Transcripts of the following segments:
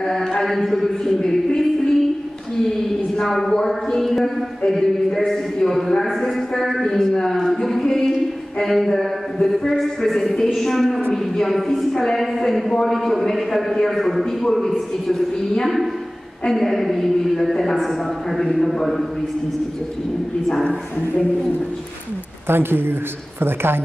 Uh, I'll introduce him very briefly. He is now working at the University of Lancaster in uh, UK and uh, the first presentation will be on physical health and quality of medical care for people with schizophrenia and then he will tell us about cardiometabolic risk in schizophrenia. Please Alex and thank you so much. Thank you for the kind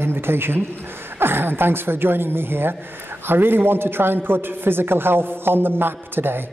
invitation and thanks for joining me here. I really want to try and put physical health on the map today,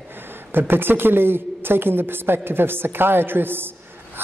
but particularly taking the perspective of psychiatrists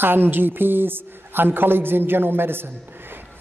and GPs and colleagues in general medicine.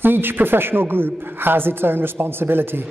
Each professional group has its own responsibility,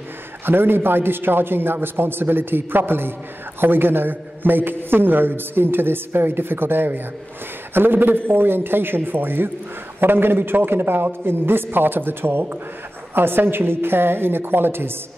and only by discharging that responsibility properly are we going to make inroads into this very difficult area. A little bit of orientation for you. What I'm going to be talking about in this part of the talk are essentially care inequalities.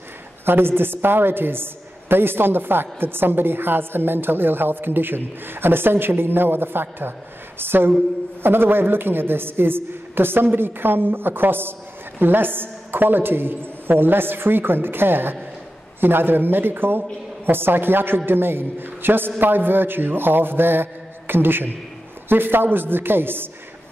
That is, disparities based on the fact that somebody has a mental ill health condition and essentially no other factor. So, another way of looking at this is does somebody come across less quality or less frequent care in either a medical or psychiatric domain just by virtue of their condition? If that was the case,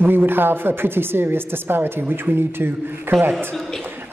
we would have a pretty serious disparity which we need to correct.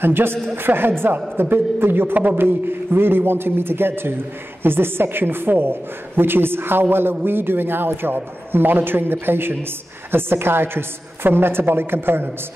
And just for heads up, the bit that you're probably really wanting me to get to is this section four, which is how well are we doing our job monitoring the patients as psychiatrists from metabolic components.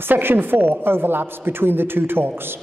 Section four overlaps between the two talks.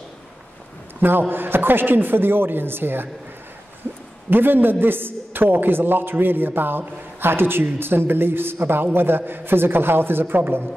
Now, a question for the audience here. Given that this talk is a lot really about attitudes and beliefs about whether physical health is a problem,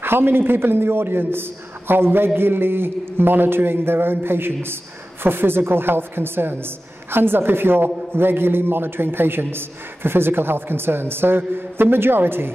how many people in the audience are regularly monitoring their own patients for physical health concerns. Hands up if you're regularly monitoring patients for physical health concerns. So, the majority.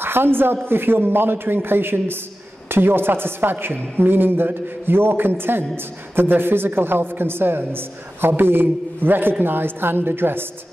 Hands up if you're monitoring patients to your satisfaction, meaning that you're content that their physical health concerns are being recognized and addressed.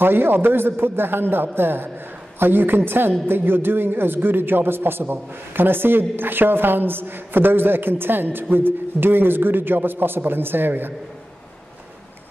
Are, you, are those that put their hand up there? Are you content that you're doing as good a job as possible? Can I see a show of hands for those that are content with doing as good a job as possible in this area?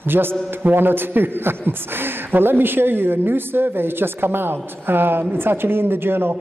Just one or two hands. Well, let me show you. A new survey has just come out. Um, it's actually in the journal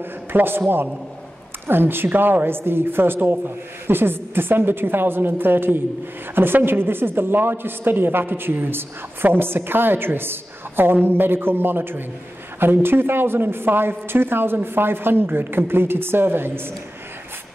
One, and Sugara is the first author. This is December 2013. And essentially, this is the largest study of attitudes from psychiatrists on medical monitoring. And in 2005, 2,500 completed surveys,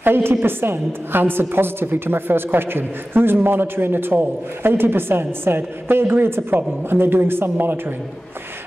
80% answered positively to my first question who's monitoring at all? 80% said they agree it's a problem and they're doing some monitoring.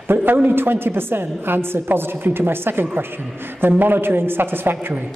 But only 20% answered positively to my second question they're monitoring satisfactory.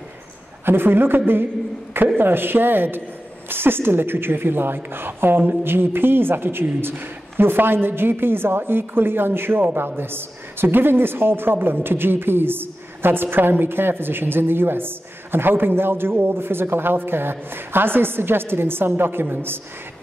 And if we look at the uh, shared sister literature, if you like, on GPs' attitudes, you'll find that GPs are equally unsure about this. So giving this whole problem to GPs, that's primary care physicians in the US, and hoping they'll do all the physical health care, as is suggested in some documents,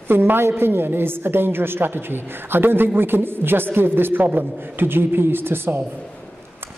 in my opinion, is a dangerous strategy. I don't think we can just give this problem to GPs to solve.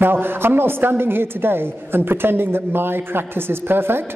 Now, I'm not standing here today and pretending that my practice is perfect.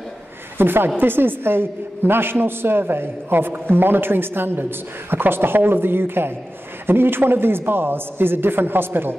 In fact, this is a national survey of monitoring standards across the whole of the UK. And each one of these bars is a different hospital.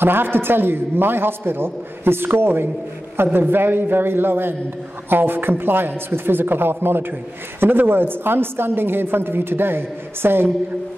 And I have to tell you, my hospital is scoring at the very, very low end of compliance with physical health monitoring. In other words, I'm standing here in front of you today saying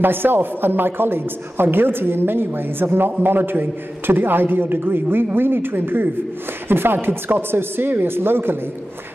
myself and my colleagues are guilty in many ways of not monitoring to the ideal degree. We, we need to improve. In fact, it's got so serious locally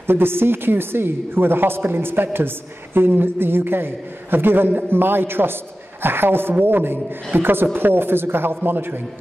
that the CQC, who are the hospital inspectors in the UK, have given my trust a health warning because of poor physical health monitoring.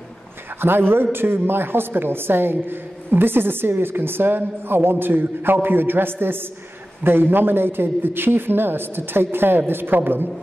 And I wrote to my hospital saying, This is a serious concern. I want to help you address this. They nominated the chief nurse to take care of this problem.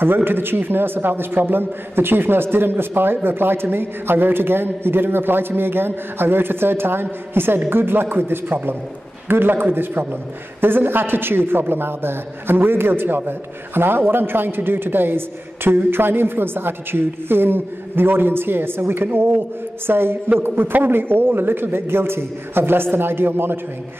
I wrote to the chief nurse about this problem. The chief nurse didn't reply, reply to me. I wrote again. He didn't reply to me again. I wrote a third time. He said, Good luck with this problem. Good luck with this problem. There's an attitude problem out there, and we're guilty of it. And I, what I'm trying to do today is to try and influence that attitude in the audience here so we can all say, look, we're probably all a little bit guilty of less than ideal monitoring.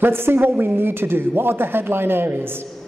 Let's see what we need to do. What are the headline areas?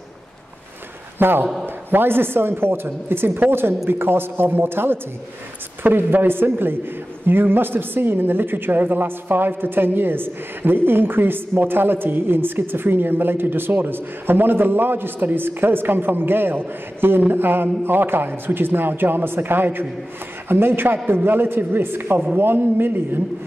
Now, Why is this so important? It's important because of mortality. To put it very simply, you must have seen in the literature over the last five to ten years the increased mortality in schizophrenia and related disorders. And one of the largest studies has come from Gale in um, Archives, which is now JAMA Psychiatry. And they tracked the relative risk of one million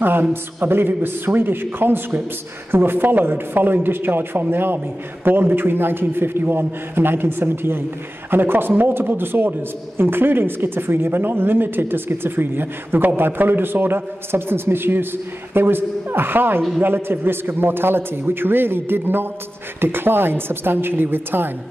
um, I believe it was Swedish conscripts who were followed following discharge from the army, born between 1951 and 1978. And across multiple disorders, including schizophrenia, but not limited to schizophrenia, we've got bipolar disorder, substance misuse, there was a high relative risk of mortality, which really did not decline substantially with time.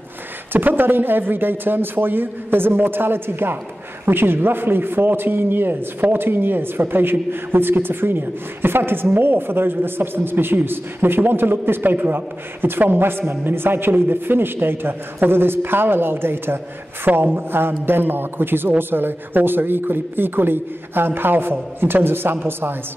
To put that in everyday terms for you, there's a mortality gap which is roughly 14 years, 14 years for a patient with schizophrenia. In fact, it's more for those with a substance misuse. And if you want to look this paper up, it's from Westman, and it's actually the Finnish data, although there's parallel data from um, Denmark, which is also, also equally, equally um, powerful in terms of sample size.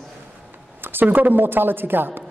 So we've got a mortality gap.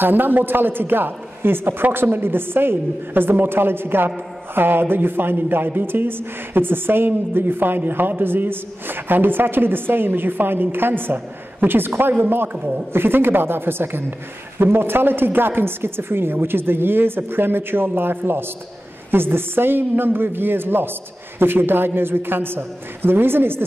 And that mortality gap is approximately the same as the mortality gap uh, that you find in diabetes. It's the same that you find in heart disease. And it's actually the same as you find in cancer, which is quite remarkable. If you think about that for a second, the mortality gap in schizophrenia, which is the years of premature life lost, is the same number of years lost if you're diagnosed with cancer. And the reason it's the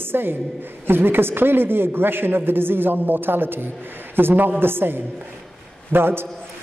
same is because clearly the aggression of the disease on mortality is not the same. But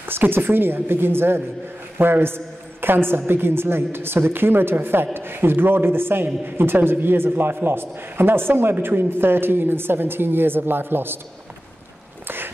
schizophrenia begins early, whereas cancer begins late. So the cumulative effect is broadly the same in terms of years of life lost. And that's somewhere between 13 and 17 years of life lost.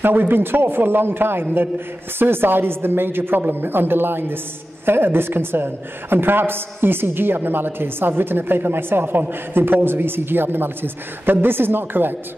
Now, we've been taught for a long time that suicide is the major problem underlying this, uh, this concern, and perhaps ECG abnormalities. I've written a paper myself on the importance of ECG abnormalities, but this is not correct.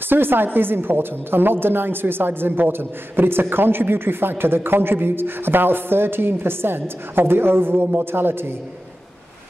Suicide is important. I'm not denying suicide is important, but it's a contributory factor that contributes about 13% of the overall mortality,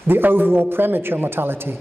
the overall premature mortality.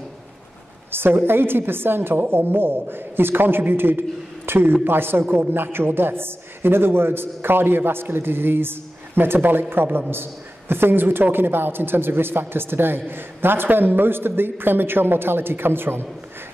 So 80% or, or more is contributed to by so called natural deaths. In other words, cardiovascular disease, metabolic problems, the things we're talking about in terms of risk factors today. That's where most of the premature mortality comes from.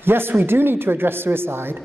Yes, we do need to address suicide,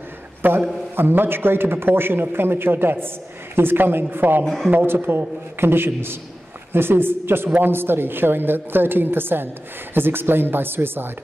but a much greater proportion of premature deaths is coming from multiple conditions. This is just one study showing that 13% is explained by suicide.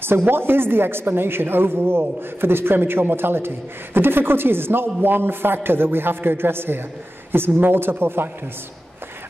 So, what is the explanation overall for this premature mortality? The difficulty is it's not one factor that we have to address here, it's multiple factors.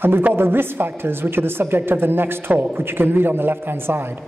And we've got the risk factors, which are the subject of the next talk, which you can read on the left hand side.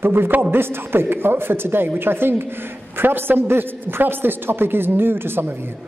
But we've got this topic uh, for today, which I think perhaps, some, this, perhaps this topic is new to some of you.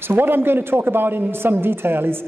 So, what I'm going to talk about in some detail is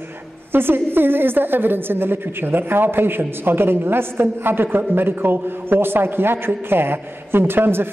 is, it, is, is, there evidence in the literature that our patients are getting less than adequate medical or psychiatric care in terms of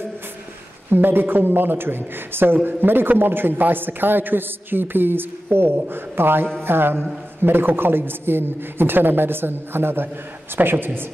medical monitoring? So, medical monitoring by psychiatrists, GPs, or by um, medical colleagues in internal medicine and other specialties.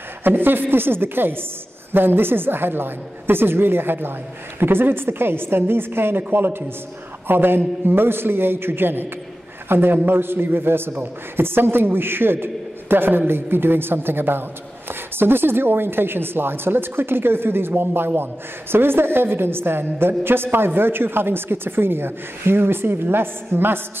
And if this is the case, then this is a headline. This is really a headline. Because if it's the case, then these care inequalities are then mostly iatrogenic and they are mostly reversible. It's something we should definitely be doing something about. So this is the orientation slide. So let's quickly go through these one by one. So is there evidence then that just by virtue of having schizophrenia, you receive less mass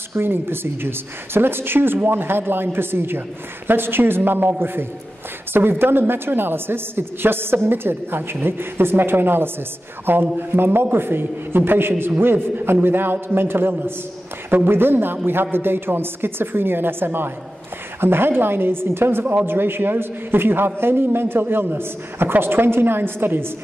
screening procedures? So let's choose one headline procedure. Let's choose mammography. So we've done a meta-analysis, it's just submitted actually, this meta-analysis on mammography in patients with and without mental illness. But within that we have the data on schizophrenia and SMI. And the headline is, in terms of odds ratios, if you have any mental illness across 29 studies,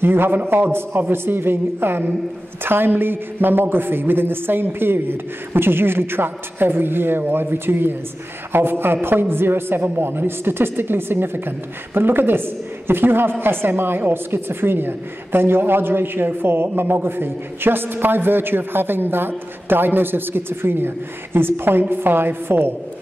you have an odds of receiving um, timely mammography within the same period, which is usually tracked every year or every two years, of uh, 0.071, and it's statistically significant. But look at this. If you have SMI or schizophrenia, then your odds ratio for mammography, just by virtue of having that diagnosis of schizophrenia, is 0.54.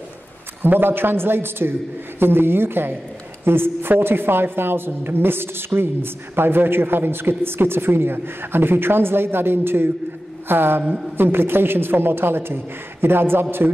And what that translates to in the UK is 45,000 missed screens by virtue of having schizophrenia. And if you translate that into um, implications for mortality, it adds up to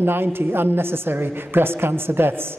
90 unnecessary breast cancer deaths.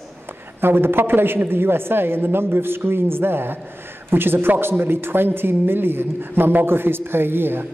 Now, with the population of the USA and the number of screens there, which is approximately 20 million mammographies per year,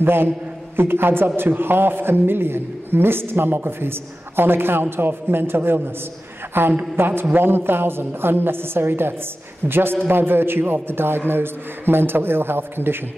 then it adds up to half a million missed mammographies on account of mental illness. And that's 1,000 unnecessary deaths just by virtue of the diagnosed mental ill health condition.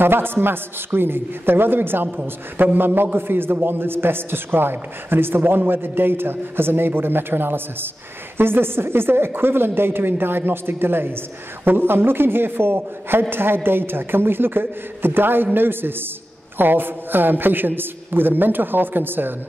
Now that's mass screening. There are other examples, but mammography is the one that's best described, and it's the one where the data has enabled a meta-analysis. Is, this, is there equivalent data in diagnostic delays? Well, I'm looking here for head-to-head data. Can we look at the diagnosis of um, patients with a mental health concern,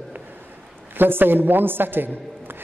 let's say in one setting,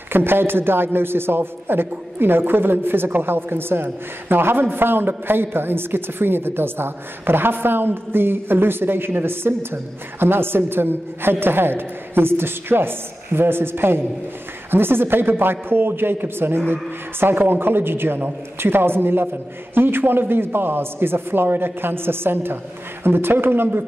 compared to the diagnosis of an you know, equivalent physical health concern. Now, I haven't found a paper in schizophrenia that does that, but I have found the elucidation of a symptom, and that symptom, head to head, is distress versus pain. And this is a paper by Paul Jacobsen in the Psycho-Oncology Journal, 2011. Each one of these bars is a Florida cancer center, and the total number of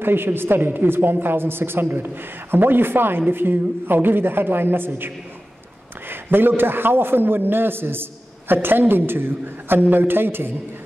patients studied is 1,600. And what you find, if you, I'll give you the headline message. They looked at how often were nurses attending to and notating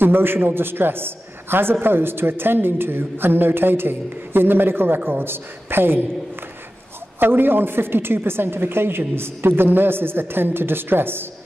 emotional distress as opposed to attending to and notating in the medical records pain. Only on 52% of occasions did the nurses attend to distress,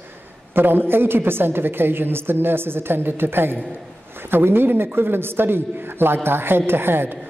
but on 80% of occasions the nurses attended to pain. Now we need an equivalent study like that, head to head,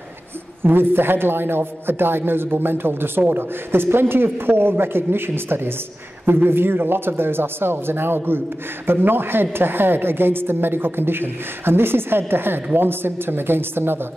with the headline of a diagnosable mental disorder. There's plenty of poor recognition studies. We've reviewed a lot of those ourselves in our group, but not head to head against the medical condition. And this is head to head, one symptom against another.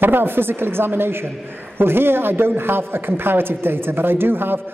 What about physical examination? Well, here I don't have a comparative data, but I do have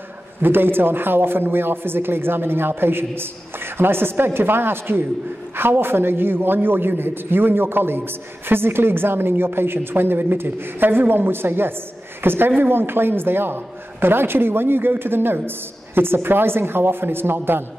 the data on how often we are physically examining our patients. And I suspect if I asked you, how often are you on your unit, you and your colleagues, physically examining your patients when they're admitted? Everyone would say yes, because everyone claims they are. But actually, when you go to the notes, it's surprising how often it's not done.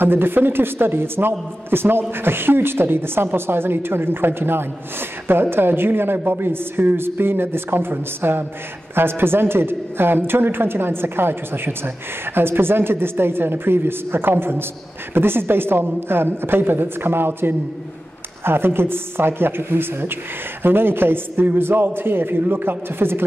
And the definitive study, it's not, it's not a huge study, the sample size only 229, but uh, Giuliano Bobis, who's been at this conference, um, has presented, um, 229 psychiatrists I should say, has presented this data in a previous uh, conference, but this is based on um, a paper that's come out in I think it's psychiatric research. And in any case, the result here, if you look up to physical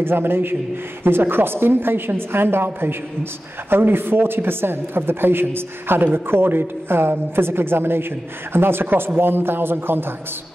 examination, is across inpatients and outpatients, only 40% of the patients had a recorded um, physical examination, and that's across 1,000 contacts.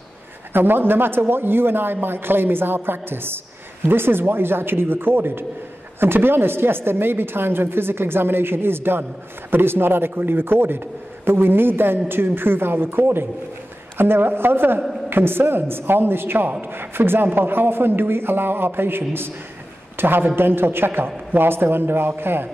Now, no matter what you and I might claim is our practice, this is what is actually recorded. And to be honest, yes, there may be times when physical examination is done, but it's not adequately recorded. But we need then to improve our recording. And there are other concerns on this chart. For example, how often do we allow our patients to have a dental checkup whilst they're under our care?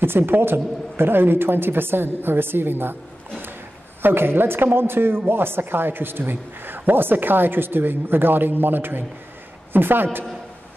It's important, but only 20% are receiving that. Okay, let's come on to what are psychiatrists doing? What are psychiatrists doing regarding monitoring? In fact,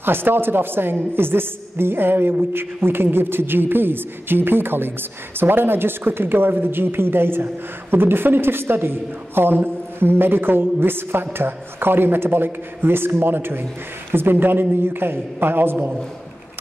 I started off saying, is this the area which we can give to GPs, GP colleagues? So why don't I just quickly go over the GP data? Well, the definitive study on medical risk factor, cardiometabolic risk monitoring, has been done in the UK by Osborne.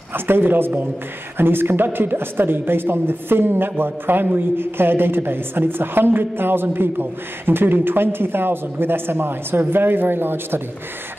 That's David Osborne, and he's conducted a study based on the THIN network primary care database, and it's 100,000 people, including 20,000 with SMI, so a very, very large study.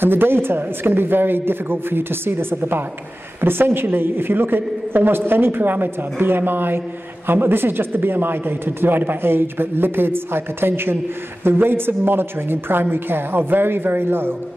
And the data, it's going to be very difficult for you to see this at the back, but essentially, if you look at almost any parameter, BMI, um, this is just the BMI data divided by age, but lipids, hypertension, the rates of monitoring in primary care are very, very low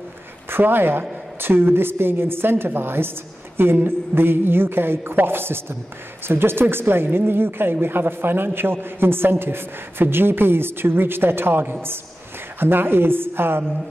prior to this being incentivized in the UK QOF system. So just to explain, in the UK we have a financial incentive for GPs to reach their targets. And that is um,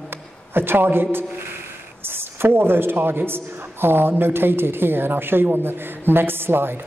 a target, four of those targets are notated here, and I'll show you on the next slide.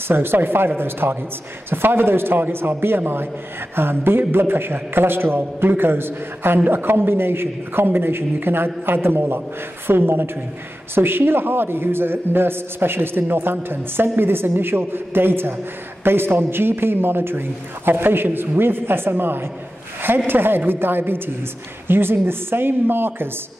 So, sorry, five of those targets. So, five of those targets are BMI, um, blood pressure, cholesterol, glucose, and a combination. A combination, you can add, add them all up, full monitoring. So, Sheila Hardy, who's a nurse specialist in Northampton, sent me this initial data based on GP monitoring of patients with SMI head to head with diabetes using the same markers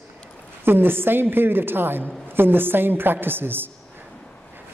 in the same period of time in the same practices.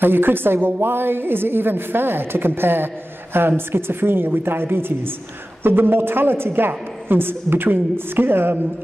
Now, you could say, well, why is it even fair to compare um, schizophrenia with diabetes. Well, the mortality gap in, between um,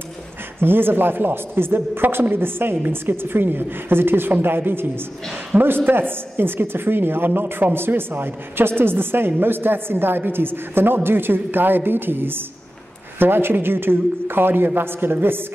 years of life lost is approximately the same in schizophrenia as it is from diabetes. Most deaths in schizophrenia are not from suicide, just as the same. Most deaths in diabetes, they're not due to diabetes, they're actually due to cardiovascular risk,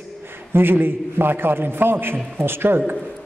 usually myocardial infarction or stroke.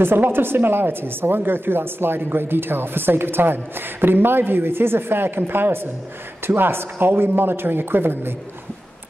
There's a lot of similarities. I won't go through that slide in great detail for sake of time. But in my view, it is a fair comparison to ask, are we monitoring equivalently?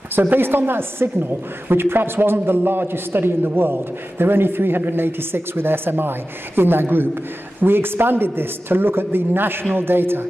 So based on that signal, which perhaps wasn't the largest study in the world, there were only 386 with SMI in that group, we expanded this to look at the national data.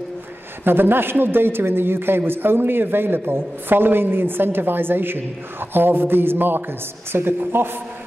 Now the national data in the UK was only available following the incentivization of these markers. So the QOF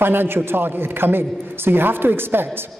financial target had come in. So you have to expect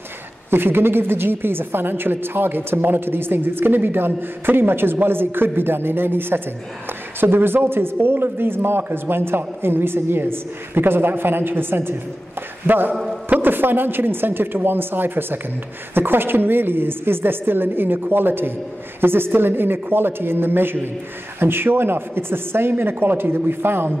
if you're going to give the GPs a financial target to monitor these things, it's going to be done pretty much as well as it could be done in any setting. So the result is all of these markers went up in recent years because of that financial incentive. But put the financial incentive to one side for a second. The question really is, is there still an inequality? Is there still an inequality in the measuring? And sure enough, it's the same inequality that we found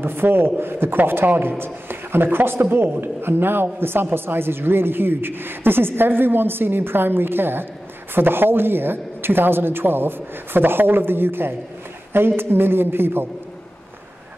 before the QOF target. And across the board, and now the sample size is really huge. This is everyone seen in primary care for the whole year, 2012, for the whole of the UK. 8 million people.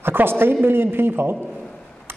Across 8 million people,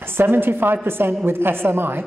75% with SMI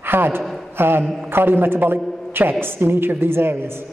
had um, cardiometabolic checks in each of these areas.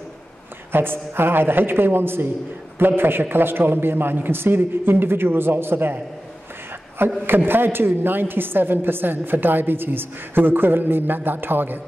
That's uh, either HbA1c, blood pressure, cholesterol, and BMI. And you can see the individual results are there. Compared to 97% for diabetes, who equivalently met that target.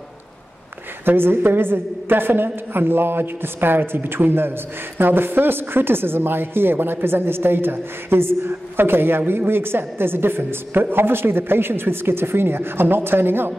There is, a, there is a definite and large disparity between those. Now, the first criticism I hear when I present this data is okay, yeah, we, we accept there's a difference, but obviously the patients with schizophrenia are not turning up.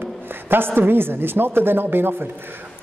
That's the reason. It's not that they're not being offered.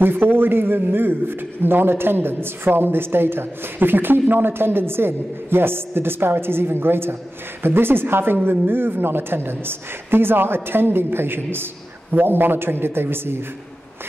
We've already removed non attendance from this data. If you keep non attendance in, yes, the disparity is even greater. But this is having removed non attendance. These are attending patients. What monitoring did they receive?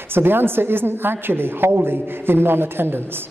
So the answer isn't actually wholly in non attendance.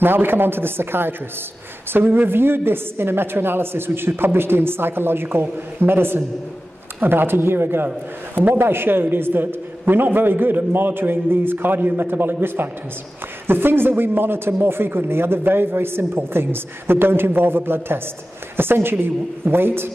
Now we come on to the psychiatrists. So we reviewed this in a meta analysis which was published in Psychological Medicine about a year ago. And what that showed is that we're not very good at monitoring these cardiometabolic risk factors. The things that we monitor more frequently are the very, very simple things that don't involve a blood test. Essentially, weight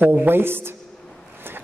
or waist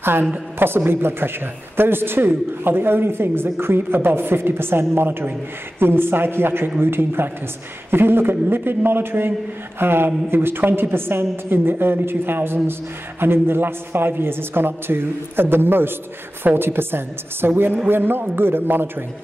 and possibly blood pressure. Those two are the only things that creep above 50% monitoring in psychiatric routine practice. If you look at lipid monitoring, um, it was 20% in the early 2000s, and in the last five years it's gone up to, at the most, 40%. So we are, we are not good at monitoring.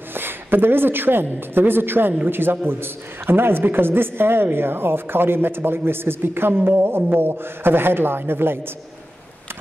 But there is a trend, there is a trend which is upwards, and that is because this area of cardiometabolic risk has become more and more of a headline of late.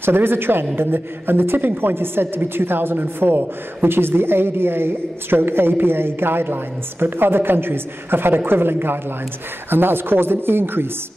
So there is a trend, and the, and the tipping point is said to be 2004, which is the ADA stroke APA guidelines. But other countries have had equivalent guidelines, and that has caused an increase.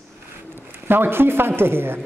Now, a key factor here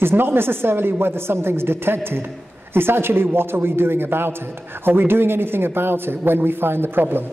is not necessarily whether something's detected, it's actually what are we doing about it? Are we doing anything about it when we find the problem?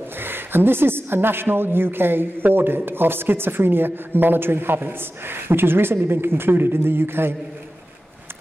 And this is a national UK audit of schizophrenia monitoring habits, which has recently been concluded in the UK.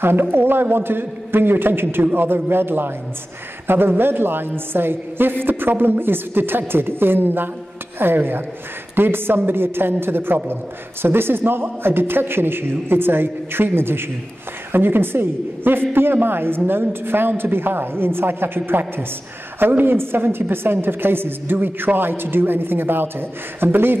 And all I want to bring your attention to are the red lines. Now, the red lines say if the problem is detected in that area, did somebody attend to the problem? So, this is not a detection issue, it's a treatment issue. And you can see if BMI is known to, found to be high in psychiatric practice, only in 70% of cases do we try to do anything about it. And believe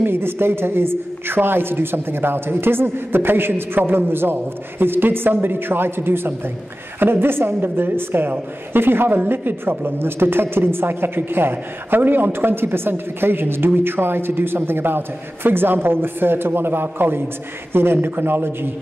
me, this data is try to do something about it. It isn't the patient's problem resolved, it's did somebody try to do something. And at this end of the scale, if you have a lipid problem that's detected in psychiatric care, only on 20% of occasions do we try to do something about it. For example, refer to one of our colleagues in endocrinology.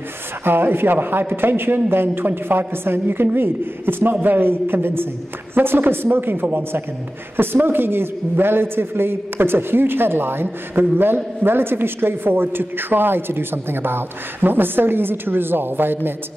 Uh, if you have a hypertension, then 25% you can read. It's not very convincing. Let's look at smoking for one second. The smoking is relatively, it's a huge headline, but rel relatively straightforward to try to do something about. Not necessarily easy to resolve, I admit.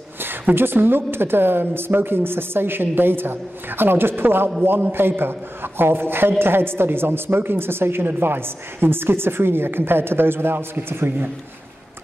We just looked at um, smoking cessation data, and I'll just pull out one paper of head to head studies on smoking cessation advice in schizophrenia compared to those without schizophrenia.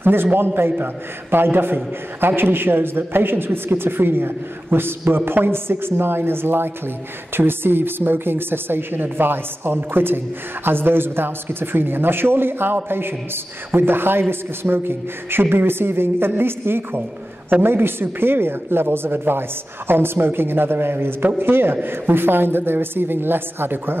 And this one paper by Duffy actually shows that patients with schizophrenia were 0.69 as likely to receive smoking cessation advice on quitting as those without schizophrenia. Now, surely our patients with the high risk of smoking should be receiving at least equal or maybe superior levels of advice on smoking in other areas. But here we find that they're receiving less adequate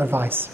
advice.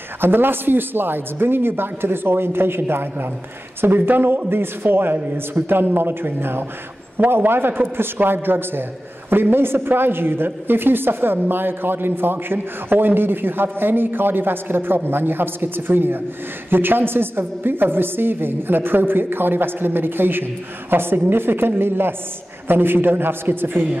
And the last few slides, bringing you back to this orientation diagram. So we've done all these four areas, we've done monitoring now. Why, why have I put prescribed drugs here? Well, it may surprise you that if you suffer a myocardial infarction, or indeed if you have any cardiovascular problem and you have schizophrenia, your chances of, of receiving an appropriate cardiovascular medication are significantly less than if you don't have schizophrenia.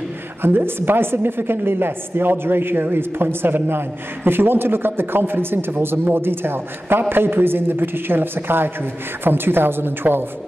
And this, by significantly less, the odds ratio is 0.79. If you want to look up the confidence intervals in more detail, that paper is in the British Journal of Psychiatry from 2012.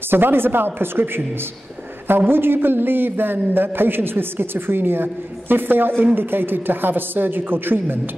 So that is about prescriptions. Now, would you believe then that patients with schizophrenia, if they are indicated to have a surgical treatment,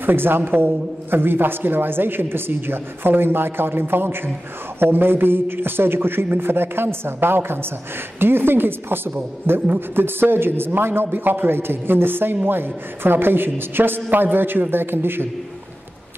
for example, a revascularization procedure following myocardial infarction, or maybe a surgical treatment for their cancer, bowel cancer. Do you think it's possible that, that surgeons might not be operating in the same way for our patients just by virtue of their condition?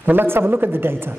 Well, let's have a look at the data.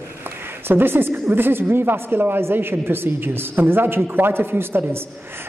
So this is, this is revascularization procedures, and there's actually quite a few studies.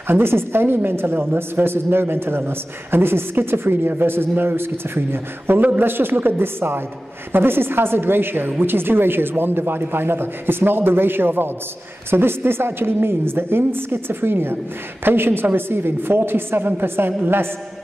And this is any mental illness versus no mental illness, and this is schizophrenia versus no schizophrenia. Well, look, let's just look at this side. Now this is hazard ratio, which is two ratios, one divided by another. It's not the ratio of odds. So this, this actually means that in schizophrenia, patients are receiving 47% less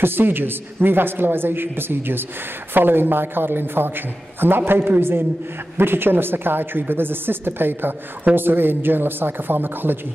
procedures, revascularization procedures, following myocardial infarction. And that paper is in British Journal of Psychiatry, but there's a sister paper also in Journal of Psychopharmacology.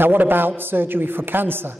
Now, what about surgery for cancer?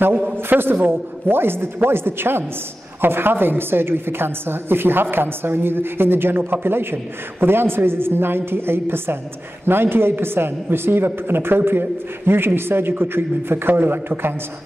Now, first of all, what is the, what is the chance of having surgery for cancer if you have cancer in, you, in the general population? Well, the answer is it's 98%. 98% receive a, an appropriate, usually surgical treatment for colorectal cancer.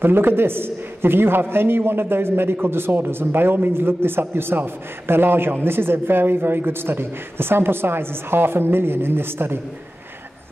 But look at this. If you have any one of those medical disorders, and by all means look this up yourself, Baillargeon, this is a very, very good study. The sample size is half a million in this study.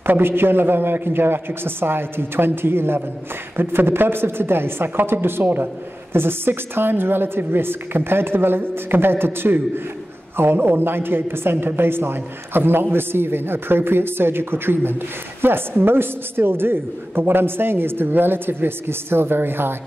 Published Journal of American Geriatric Society 2011. But for the purpose of today, psychotic disorder, there's a six times relative risk compared to, the, compared to two or, or 98% at baseline of not receiving appropriate surgical treatment. Yes, most still do, but what I'm saying is the relative risk is still very high.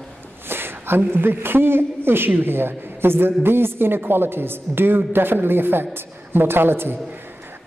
And the key issue here is that these inequalities do definitely affect mortality.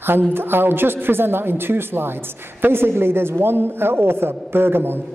And I'll just present that in two slides. Basically, there's one uh, author, Bergamot,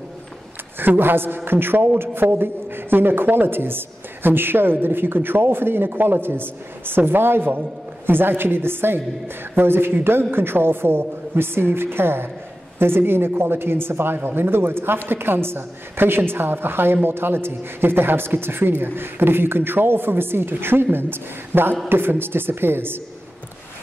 who has controlled for the inequalities and showed that if you control for the inequalities, survival is actually the same. Whereas if you don't control for received care, there's an inequality in survival. In other words, after cancer, patients have a higher mortality if they have schizophrenia. But if you control for receipt of treatment, that difference disappears.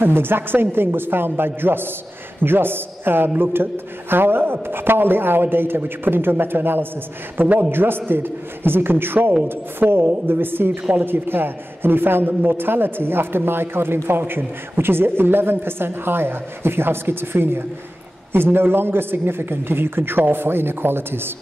And the exact same thing was found by Druss. Druss um, looked at our, partly our data, which put into a meta-analysis. But what Druss did is he controlled for the received quality of care, and he found that mortality after myocardial infarction, which is 11% higher if you have schizophrenia, is no longer significant if you control for inequalities.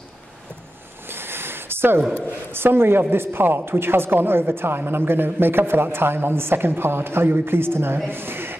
So, summary of this part, which has gone over time, and I'm going to make up for that time on the second part, you'll be pleased to know,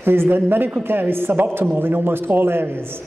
is that medical care is suboptimal in almost all areas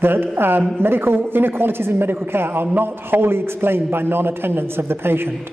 that um, medical inequalities in medical care are not wholly explained by non-attendance of the patient.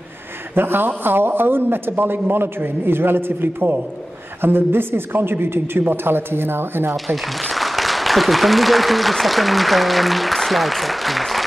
That our, our own metabolic monitoring is relatively poor, and that this is contributing to mortality in our in our patients. Okay, can we go to the second um, slide, please?